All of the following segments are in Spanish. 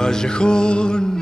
Callejón,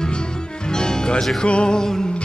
callejón,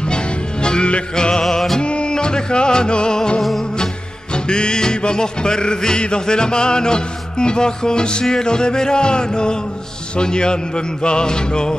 lejano, lejano. Íbamos perdidos de la mano bajo un cielo de verano, soñando en vano.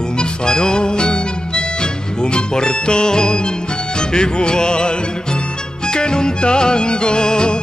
Un farol, un portón, igual que en un tango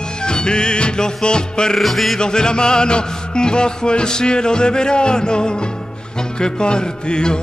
los dos perdidos de la mano bajo el cielo de verano que partió.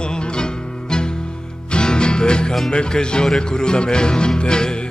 Déjame que llore crudamente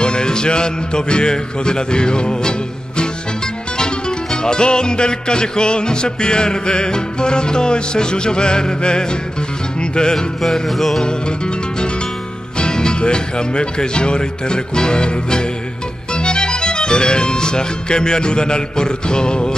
con el llanto viejo del adiós. A donde el callejón se pierde, brotó ese yuyo verde del perdón. Déjame que llore y te recuerde trenzas que me anudan al portón.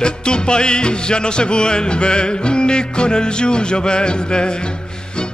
De tu país ya no se vuelve ni con el yuyo verde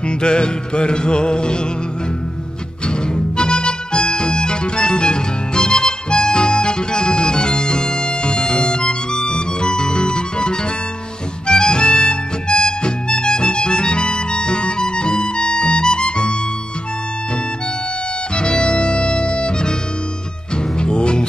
del perdón.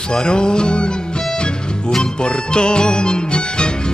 Farol, un portón,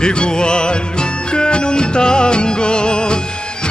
igual que en un tango.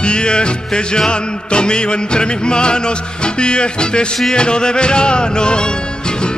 Y este llanto mío entre mis manos y este cielo de verano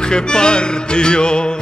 que partió